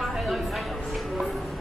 Oh, I don't.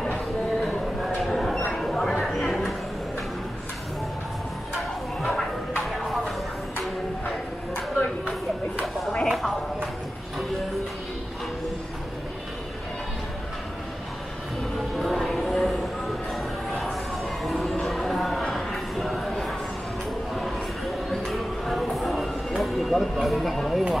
ضربت على النحو أيوه.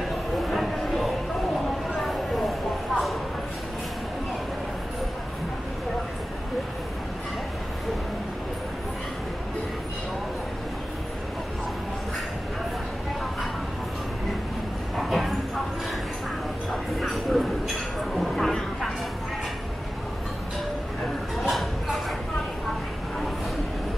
Gracias.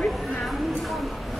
Where's Mom?